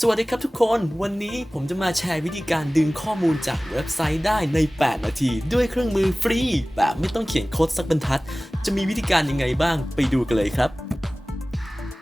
สวัสดีครับทุกคน วันนี้ผมจะมาแชร์วิธีการดึงข้อมูลจากเว็บไซต์ได้ใน 8 นาที ด้วยเครื่องมือฟรี แบบไม่ต้องเขียนโค้ดสักบรรทัด จะมีวิธีการยังไงบ้างไปดูกันเลยครับ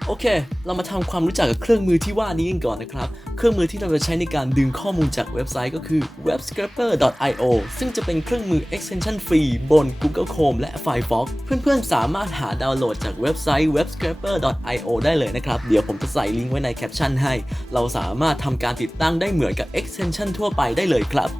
โอเค เรามาทำความรู้จักกับเครื่องมือที่ว่านี้กันก่อนนะครับ เครื่องมือที่เราจะใช้ในการดึงข้อมูลจากเว็บไซต์ก็คือ webscraper.io ซึ่งจะเป็นเครื่องมือ extension ฟรีบน Google Chrome และ Firefox เพื่อนๆ สามารถหาดาวน์โหลดจากเว็บไซต์ webscraper.io ได้เลยนะครับ เดี๋ยวผมจะใส่ลิงก์ไว้ในแคปชั่นให้ เราสามารถทำการติดตั้งได้เหมือนกับ extension ทั่วไปได้เลยครับ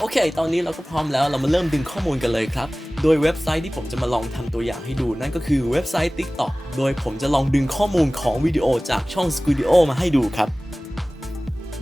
โอเค ตอนนี้เราก็พร้อมแล้วเรามาเริ่มดึงข้อมูลกันเลยครับ โดยเว็บไซต์ที่ผมจะมาลองทำตัวอย่างให้ดู นั่นก็คือเว็บไซต์ TikTok โดยผมจะลองดึงข้อมูลของวิดีโอจากช่อง Studio มาให้ดูครับ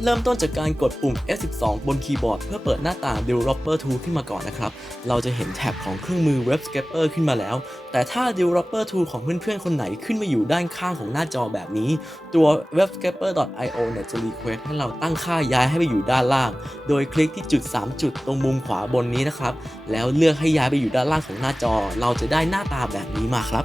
เริ่มต้นจากการกดปุ่ม F12 บนคีย์บอร์ด เพื่อเปิดหน้าต่าง Developer Tool ขึ้นมาก่อนนะครับ เราจะเห็นแท็บของเครื่องมือ Web Scraper ขึ้นมาแล้ว แต่ถ้า Developer Tool ของเพื่อนๆ คนไหนขึ้นมาอยู่ด้านข้างของหน้าจอแบบนี้ ตัว webscraper.io เนี่ยจะ request ให้เราตั้งค่าย้ายให้ไปอยู่ด้านล่าง โดยคลิกที่จุด 3 จุดตรงมุมขวาบนนี้นะครับ แล้วเลือกให้ย้ายไปอยู่ด้านล่างของหน้าจอ เราจะได้หน้าตาแบบนี้มาครับ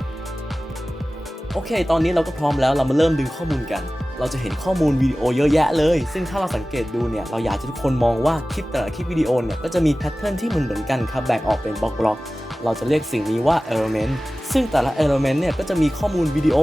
โอเค ตอนนี้เราก็พร้อมแล้ว เรามาเริ่มดึงข้อมูลกัน เราจะเห็นข้อมูลวิดีโอเยอะแยะเลย ซึ่งถ้าเราสังเกตดูเนี่ย เราอยากจะทุกคนมองว่าคลิปแต่ละคลิปวิดีโอเนี่ย ก็จะมีแพทเทิร์นที่เหมือนเหมือนกันครับ แบ่งออกเป็นบล็อกบล็อกๆเราจะเรียกสิ่งนี้ว่า element ซึ่งแต่ละ element เนี่ย ก็จะมีข้อมูลวิดีโอ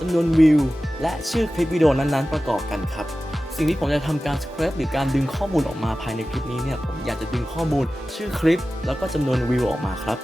จำนวนวิว และชื่อคลิปวิดีโอนั้นๆ ประกอบกันครับสิ่งที่ผมจะทำการ scrape หรือการดึงข้อมูลออกมาภายในคลิปนี้เนี่ยผมอยากจะดึงข้อมูลชื่อคลิป แล้วก็จำนวนวิวออกมาครับ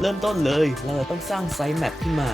เริ่มต้นเลยเราจะต้องสร้าง site map ขึ้นมา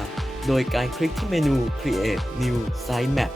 โดยการคลิกที่เมนู create new site map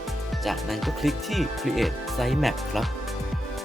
จากนั้นก็คลิกที่ create site map ครับ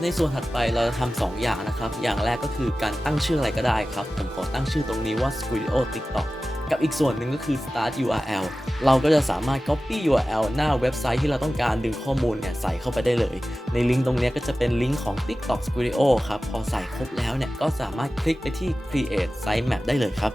ในส่วนถัดไปเราจะทำสองอย่างนะครับ อย่างแรกก็คือการตั้งชื่ออะไรก็ได้ครับ ผมขอตั้งชื่อตรงนี้ว่า Studio TikTok กับอีกส่วนหนึ่งก็คือ start URL เราก็จะสามารถ copy URL หน้าเว็บไซต์ที่เราต้องการดึงข้อมูลเนี่ยใส่เข้าไปได้เลย ในลิงก์ตรงนี้ก็จะเป็นลิงก์ของ TikTok Studio ครับ พอใส่ครบแล้วเนี่ยก็สามารถคลิกไปที่ create site map ได้เลยครับ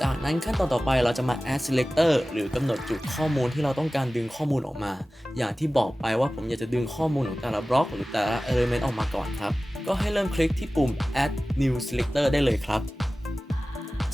จากนั้นขั้นตอนต่อไปเราจะมา add selector หรือกำหนดจุดข้อมูลที่เราต้องการดึงข้อมูลออกมา อย่างที่บอกไปว่าผมอยากจะดึงข้อมูลของแต่ละบล็อก หรือแต่ละ element ออกมาก่อนครับ ก็ให้เริ่มคลิกที่ปุ่ม add new selector ได้เลยครับ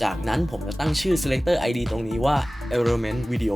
จากนั้นผมจะตั้งชื่อ selector id ตรงนี้ว่า element video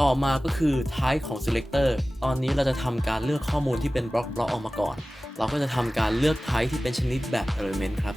ต่อมาก็คือ type ของ selector ตอนนี้เราจะทำการเลือกข้อมูลที่เป็นบล็อกบล็อกออกมาก่อน เราก็จะทำการเลือก type ที่เป็นชนิดแบบ element ครับ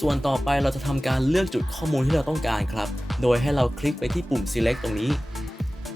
ส่วนต่อไปเราจะทำการเลือกจุดข้อมูลที่เราต้องการครับ โดยให้เราคลิกไปที่ปุ่ม select ตรงนี้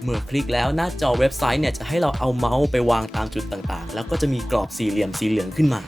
เมื่อคลิกแล้วหน้าจอเว็บไซต์เนี่ยจะให้เราเอาเมาส์ไปวางตามจุดต่างๆ แล้วก็จะมีกรอบสี่เหลี่ยมสีเหลืองขึ้นมา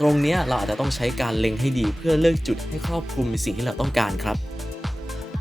ตรงนี้เราอาจจะต้องใช้การเล็งให้ดีเพื่อเลือกจุดให้ครอบคลุมในสิ่งที่เราต้องการครับ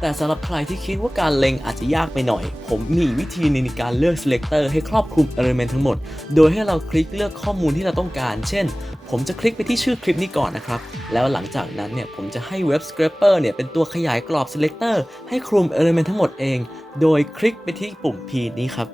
แต่สำหรับใครที่คิดว่าการเล็งอาจจะยากไปหน่อย ผมมีวิธีในการเลือก selector ให้ครอบคลุม element ทั้งหมด โดยให้เราคลิกเลือกข้อมูลที่เราต้องการ เช่น ผมจะคลิกไปที่ชื่อคลิปนี้ก่อนนะครับ แล้วหลังจากนั้นเนี่ยผมจะให้ web scraper เนี่ยเป็นตัวขยายกรอบ selector ให้คลุม element ทั้งหมดเอง โดยคลิกไปที่ปุ่ม P นี้ครับ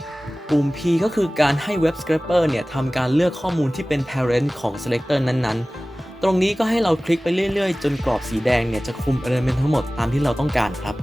ปุ่ม P ก็คือการให้ web scraper เนี่ยทำการเลือกข้อมูลที่เป็น parent ของ selector นั้นๆ ตรงนี้ก็ให้เราคลิกไปเรื่อยๆ จนกรอบสีแดงเนี่ยจะคุม element ทั้งหมดตามที่เราต้องการครับ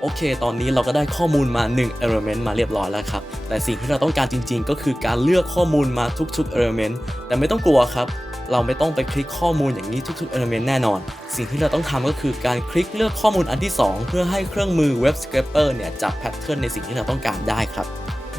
โอเค ตอนนี้เราก็ได้ข้อมูลมา 1 element มาเรียบร้อยแล้วครับ แต่สิ่งที่เราต้องการจริง ๆ ก็คือการเลือกข้อมูลมาทุกๆ element แต่ไม่ต้องกลัวครับเราไม่ต้องไปคลิกข้อมูลอย่างนี้ทุกๆ element แน่นอน สิ่งที่เราต้องทำก็คือการคลิกเลือกข้อมูลอันที่ 2 เพื่อให้เครื่องมือ web scraper เนี่ยจับแพทเทิร์นในสิ่งที่เราต้องการได้ครับ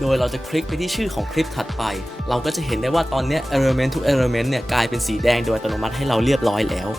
โดยเราจะคลิกไปที่ชื่อของคลิปถัดไป เราก็จะเห็นได้ว่าตอนนี้ element ทุก element เนี่ยกลายเป็นสีแดงโดยอัตโนมัติให้เราเรียบร้อยแล้ว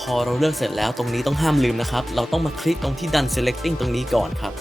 พอเราเลือกเสร็จแล้วตรงนี้ต้องห้ามลืมนะครับ เราต้องมาคลิกตรงที่ done selecting ตรงนี้ก่อนครับ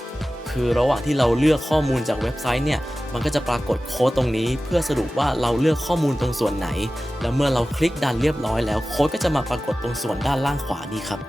คือระหว่างที่เราเลือกข้อมูลจากเว็บไซต์เนี่ยมันก็จะปรากฏโค้ดตรงนี้เพื่อสรุปว่าเราเลือกข้อมูลตรงส่วนไหน แล้วเมื่อเราคลิกดันเรียบร้อยแล้วโค้ดก็จะมาปรากฏตรงส่วนด้านล่างขวานี้ครับ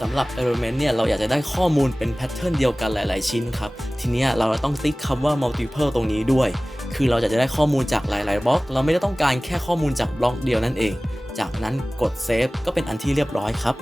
สำหรับ element เนี่ยเราอยากจะได้ข้อมูลเป็นแพทเทิร์นเดียวกันหลาย ๆ ชิ้นครับ ทีนี้เราต้องติ๊กคำว่า multiple ตรงนี้ด้วย คือเราอยากจะได้ข้อมูลจากหลาย ๆ บล็อก เราไม่ได้ต้องการแค่ข้อมูลจากบล็อกเดียวนั่นเอง จากนั้นกด save ก็เป็นอันที่เรียบร้อยครับ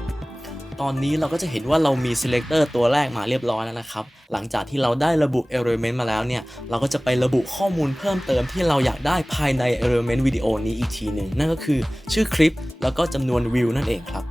ตอนนี้เราก็จะเห็นว่าเรามี selector ตัวแรกมาเรียบร้อยแล้วนะครับ หลังจากที่เราได้ระบุ element มาแล้วเนี่ย เราก็จะไประบุข้อมูลเพิ่มเติมที่เราอยากได้ภายใน element วิดีโอนี้อีกทีหนึ่งนั่นก็คือชื่อคลิปแล้วก็จำนวนวิวนั่นเองครับ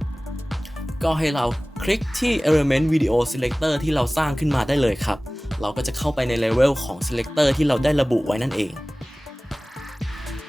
ก็ให้เรา คลิกที่ element video selector ที่เราสร้างขึ้นมาได้เลยครับ เราก็จะเข้าไปในเลเวลของ selector ที่เราได้ระบุไว้นั่นเอง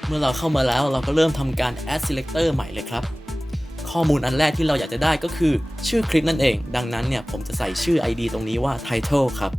เมื่อเราเข้ามาแล้วเราก็เริ่มทำการ add selector ใหม่เลยครับ ข้อมูลอันแรกที่เราอยากจะได้ก็คือชื่อคลิปนั่นเอง ดังนั้นเนี่ยผมจะใส่ชื่อ ID ตรงนี้ว่า title ครับ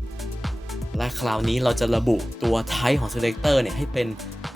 และคราวนี้เราจะระบุตัว type ของ selector เนี่ยให้เป็น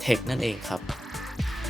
text นั่นเองครับ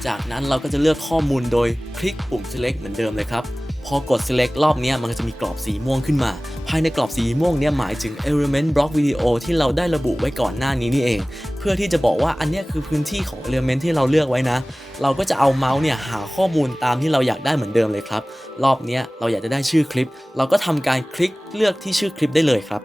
จากนั้นเราก็จะเลือกข้อมูลโดยคลิกปุ่ม select เหมือนเดิมเลยครับ พอกด select รอบนี้มันก็จะมีกรอบสีม่วงขึ้นมา ภายในกรอบสีม่วงเนี่ยหมายถึง element block video ที่เราได้ระบุไว้ก่อนหน้านี้นี่เอง เพื่อที่จะบอกว่าอันนี้คือพื้นที่ของ element ที่เราเลือกไว้นะ เราก็จะเอาเมาส์เนี่ยหาข้อมูลตามที่เราอยากได้เหมือนเดิมเลยครับ รอบนี้เราอยากจะได้ชื่อคลิป เราก็ทำการคลิกเลือกที่ชื่อคลิปได้เลยครับ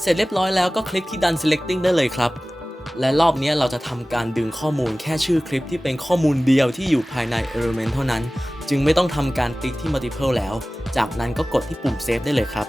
เสร็จเรียบร้อยแล้วก็คลิกที่ done selecting ได้เลยครับและรอบนี้เราจะทำการดึงข้อมูลแค่ชื่อคลิปที่เป็นข้อมูลเดียวที่อยู่ภายใน element เท่านั้น จึงไม่ต้องทำการติ๊กที่ multiple แล้ว จากนั้นก็กดที่ปุ่ม save ได้เลยครับ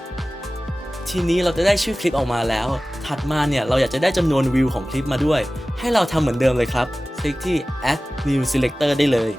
ทีนี้เราจะได้ชื่อคลิปออกมาแล้ว ถัดมาเนี่ยเราอยากจะได้จำนวนวิวของคลิปมาด้วย ให้เราทำเหมือนเดิมเลยครับ คลิกที่ add new selector ได้เลย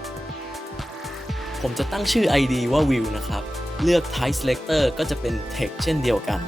ผมจะตั้งชื่อ ID ว่า view นะครับ เลือก type selector ก็จะเป็น text เช่นเดียวกัน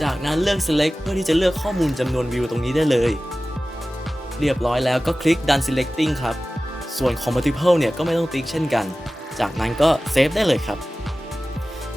จากนั้นเลือก select เพื่อที่จะเลือกข้อมูลจำนวนวิวตรงนี้ได้เลย เรียบร้อยแล้วก็คลิก done selecting ครับ ส่วนของ multiple เนี่ยก็ไม่ต้องติ๊กเช่นกัน จากนั้นก็เซฟได้เลยครับ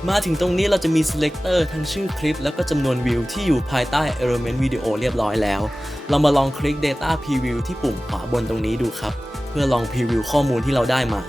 มาถึงตรงนี้เราจะมี selector ทั้งชื่อคลิป แล้วก็จำนวนวิวที่อยู่ภายใต้ element video เรียบร้อยแล้ว เรามาลองคลิก data preview ที่ปุ่มขวาบนตรงนี้ดูครับ เพื่อลอง preview ข้อมูลที่เราได้มา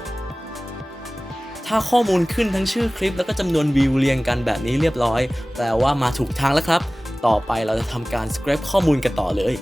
ถ้าข้อมูลขึ้นทั้งชื่อคลิปแล้วก็จำนวนวิวเรียงกันแบบนี้เรียบร้อย แปลว่ามาถูกทางแล้วครับ ต่อไปเราจะทำการ scrape ข้อมูลกันต่อเลย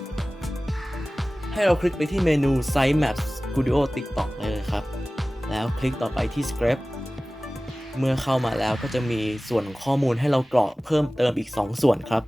ให้เราคลิกไปที่เมนู Site map Map Studio TikTok เลยครับ แล้วคลิกต่อไปที่ Scrape เมื่อเข้ามาแล้วก็จะมีส่วนของข้อมูลให้เรากรอกเพิ่มเติมอีก 2 ส่วนครับ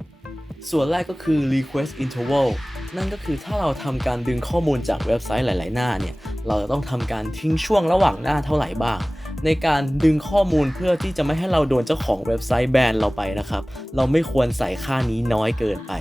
ส่วนแรกก็คือ request interval นั่นก็คือถ้าเราทำการดึงข้อมูลจากเว็บไซต์หลาย ๆ หน้าเนี่ย เราจะต้องทำการทิ้งช่วงระหว่างหน้าเท่าไหร่บ้าง ในการดึงข้อมูลเพื่อที่จะไม่ให้เราโดนเจ้าของเว็บไซต์แบนเราไปนะครับ เราไม่ควรใส่ค่านี้น้อยเกินไป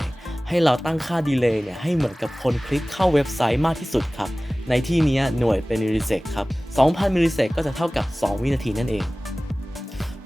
ให้เราตั้งค่าดีเลย์เนี่ยให้เหมือนกับคนคลิกเข้าเว็บไซต์มากที่สุดครับ ในที่นี้หน่วยเป็นมิลลิเซกครับ 2,000 มิลลิเซกก็จะเท่ากับ 2 วินาทีนั่นเอง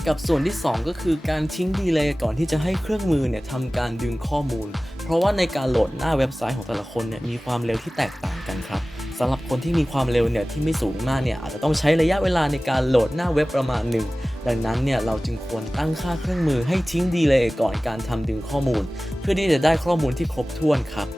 กับส่วนที่ 2 ก็คือการทิ้งดีเลย์ก่อนที่จะให้เครื่องมือเนี่ยทำการดึงข้อมูล เพราะว่าในการโหลดหน้าเว็บไซต์ของแต่ละคนเนี่ยมีความเร็วที่แตกต่างกันครับสำหรับคนที่มีความเร็วเนี่ยที่ไม่สูงมากเนี่ยอาจจะต้องใช้ระยะเวลาในการโหลดหน้าเว็บประมาณหนึ่งดังนั้นเนี่ยเราจึงควรตั้งค่าเครื่องมือให้ทิ้งดีเลย์ก่อนการทำดึงข้อมูล เพื่อที่จะได้ข้อมูลที่ครบถ้วนครับ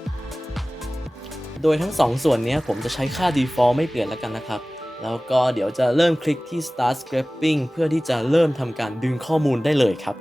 โดยทั้ง 2 ส่วนนี้ผมจะใช้ค่า default ไม่เปลี่ยนแล้วกันนะครับ แล้วก็เดี๋ยวจะเริ่มคลิกที่ start scraping เพื่อที่จะเริ่มทำการดึงข้อมูลได้เลยครับ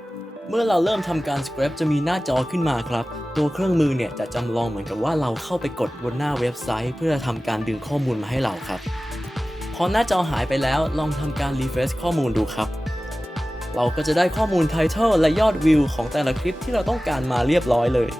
เมื่อเราเริ่มทำการ scrape จะมีหน้าจอขึ้นมาครับ ตัวเครื่องมือเนี่ยจะจำลองเหมือนกับว่าเราเข้าไปกดบนหน้าเว็บไซต์ เพื่อทำการดึงข้อมูลมาให้เราครับ พอหน้าจอหายไปแล้วลองทำการ refresh ข้อมูลดูครับเราก็จะได้ข้อมูล title และยอดวิวของแต่ละคลิปที่เราต้องการมาเรียบร้อยเลย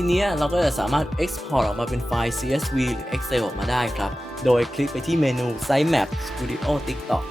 ทีเนี้ยเราก็จะสามารถ export ออกมาเป็นไฟล์ CSV หรือ Excel ออกมาได้ครับ โดยคลิกไปที่เมนู Sitemap Studio TikTok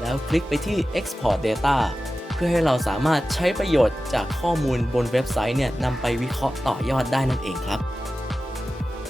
แล้วคลิกไปที่ Export Data เพื่อให้เราสามารถใช้ประโยชน์จากข้อมูลบนเว็บไซต์เนี่ยนำไปวิเคราะห์ต่อยอดได้นั่นเองครับ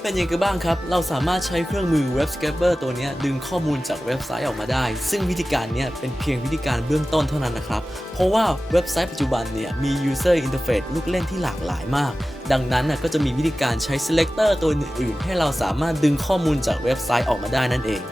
เป็นยังไงกันบ้างครับ เราสามารถใช้เครื่องมือ Web Scraper ตัวนี้ดึงข้อมูลจากเว็บไซต์ออกมาได้ ซึ่งวิธีการนี้เป็นเพียงวิธีการเบื้องต้นเท่านั้นนะครับ เพราะว่าเว็บไซต์ปัจจุบันเนี่ยมี User Interface ลูกเล่นที่หลากหลายมาก ดังนั้นก็จะมีวิธีการใช้ Selector ตัวอื่นๆ ให้เราสามารถดึงข้อมูลจากเว็บไซต์ออกมาได้นั่นเอง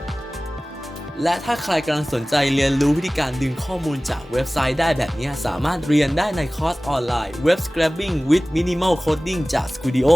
และถ้าใครกำลังสนใจเรียนรู้วิธีการดึงข้อมูลจากเว็บไซต์ได้แบบนี้ สามารถเรียนได้ในคอร์สออนไลน์ Web Scraping with Minimal Coding จาก Studio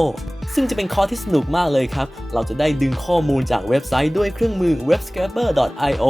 ซึ่งจะเป็นคอร์สที่สนุกมากเลยครับ เราจะได้ดึงข้อมูลจากเว็บไซต์ด้วยเครื่องมือ webscraper.io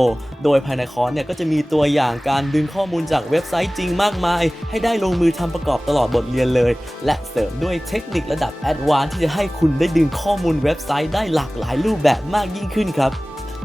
โดยภายในคอร์สเนี่ยก็จะมีตัวอย่างการดึงข้อมูลจากเว็บไซต์จริงมากมาย ให้ได้ลงมือทำประกอบตลอดบทเรียนเลย และเสริมด้วยเทคนิคระดับแอดวานซ์ที่จะให้คุณได้ดึงข้อมูลเว็บไซต์ได้หลากหลายรูปแบบมากยิ่งขึ้นครับ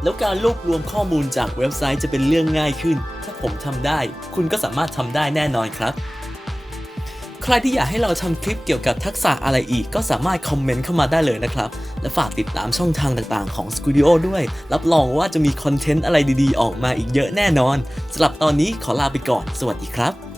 แล้วการรวบรวมข้อมูลจากเว็บไซต์จะเป็นเรื่องง่ายขึ้น ถ้าผมทำได้ คุณก็สามารถทำได้แน่นอนครับ ใครที่อยากให้เราทำคลิปเกี่ยวกับทักษะอะไรอีก ก็สามารถคอมเมนต์เข้ามาได้เลยนะครับ และฝากติดตามช่องทางต่างๆของ Studio ด้วย รับรองว่าจะมีคอนเทนต์อะไรดีๆ ออกมาอีกเยอะแน่นอนสำหรับตอนนี้ขอลาไปก่อน สวัสดีครับ